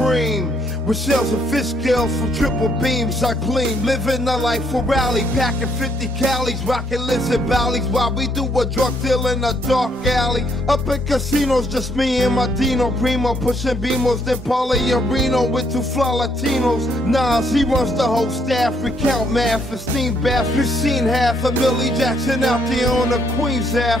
cream. With shells and fish scales from triple beams, I clean. Living the life for rally, packing 50 calories, rocking lizard valleys while we do a drug deal in a dark alley. Up in casinos, just me and my Dino Primo, pushing beamos, then Paulie Areno with two fly Latinos. Nas, he runs the whole staff, we count math, esteem baths. We've seen half a Millie Jackson out there on the Queen's half.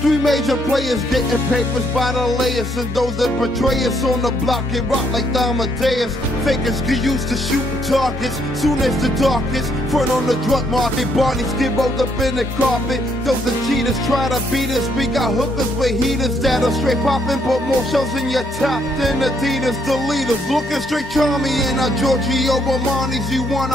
Three major players getting papers by the layers, and those that betray us on the block get rock like Amadeus. Fakers get used to shooting targets. Soon as the darkest, front on the drug market. Barney's get rolled up in the carpet. Those are cheaters try to beat us. We got hookers with heaters that'll straight poppin', put more shows in your top than Adidas. The leaders looking straight charmy in our Giorgio Armani's. You wanna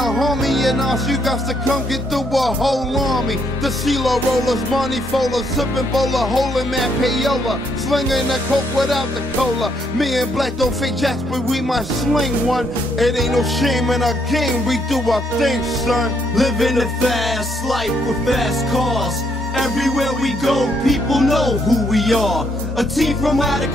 harm me and us, you got to come get through a whole army. The CeeLo rollers, money folders, sipping bowler, holding man payola. Slinging the coke without the cola. Me and Black don't fake jacks, we might sling one. It ain't no shame in our game, we do our thing, son. Living a fast life with fast cars. Everywhere we go, people know who we are. A team from out of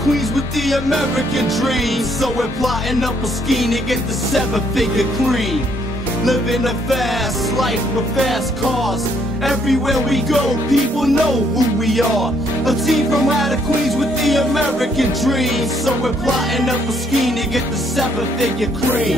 Queens with the American dream. So we're plotting up a scheme to get the seven figure cream. Living a fast life with fast cars. Everywhere we go, people know who we are. A team from out of Queens with the American dream. So we're plotting up a scheme to get the seven figure cream.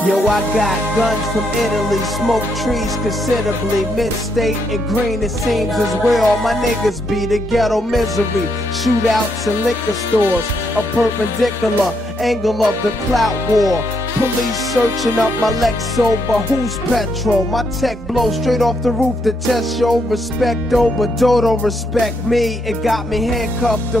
Yo, I got guns from Italy, smoke trees considerably. Mid-state and green, it seems as where all my niggas be. The ghetto misery, shootouts and liquor stores. A perpendicular angle of the clout war. Police searching up my Lexo, but who's petrol? My tech blow straight off the roof to test your respect oh, over, don't respect me. It got me handcuffed to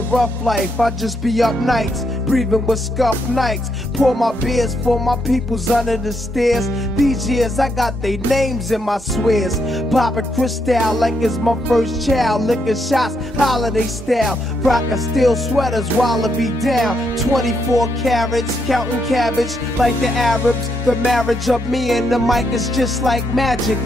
rough life. I just be up nights, breathing with scuffed nights. Pour my beers for my peoples under the stairs. These years I got their names in my swears. Popping crystal like it's my first child. Licking shots, holiday style. Rockin' steel sweaters while I be down. 24 carats, counting cabbage like the Arabs. The marriage of me and the mic is just like magic.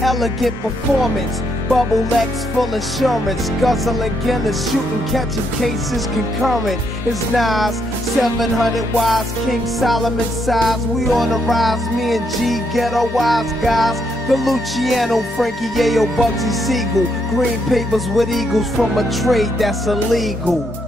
Elegant performance. Bubble X full assurance. Guzzling Guinness, shooting, catching cases concurrent. It's Nas, 700 wise, King Solomon size. We on the rise, me and G, ghetto wise guys. The Luciano, Frankie Yayo, Bugsy Siegel. Green papers with eagles from a trade that's illegal.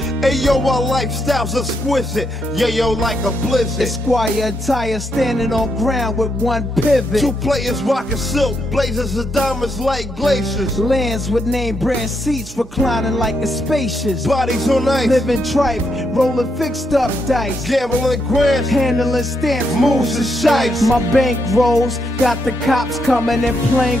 Yo, our lifestyle's exquisite. Yeah, yo, like a blizzard. Esquire attire standing on ground with one pivot. Two players rocking silk, blazers of diamonds like glaciers. Lands with name brand seats reclining like a spacious. Bodies on ice, Living tripe, rolling fixed up dice. gambling grants, Handling stamps, moves and shites. My bank rolls, got the cops coming in plain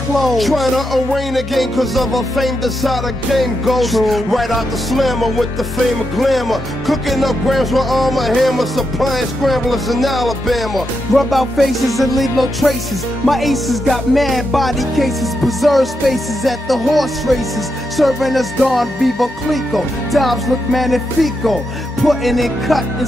clothes. Trying to arraign a game cause of a fame, that's how the game goes. True. Right out the slammer with the fame of glamour. Cooking up grams with armor, hammer, supplying scramblers in Alabama. Rub out faces and leave no traces. My aces got mad body cases, preserve spaces at the horse races. Serving us Don Vivo Clico. Dobbs look magnifico. Putting in cut in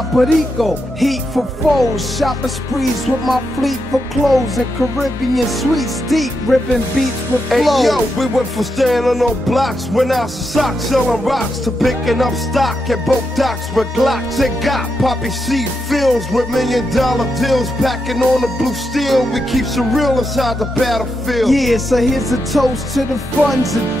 Perico. Heat for foes, shopping sprees with my fleet for clothes and Caribbean sweets deep, ripping beats with flow. Hey yo, we went from standing on blocks, went out socks, selling rocks, to picking up stock at both docks with Glocks. It got poppy seed fields with million dollar deals, packing on the blue steel. We keep some real inside the battlefield. Yeah, so here's a toast to the funds and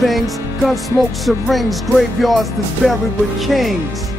things. Gun smokes and rings, graveyards that's buried with kings.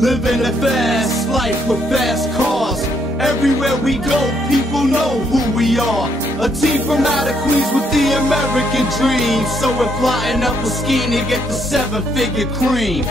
Living a fast life with fast cars. Everywhere we go, people know who we are. A team from out of Queens with the American dream. So we're plotting up a scheme to get the seven figure cream.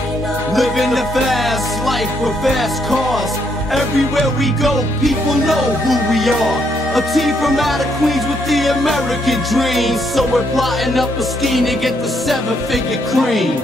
Living the fast life with fast cars. Everywhere we go, people know who we are. A team from out of Queens with the American dream. So we're plotting up a scheme to get the seven figure cream.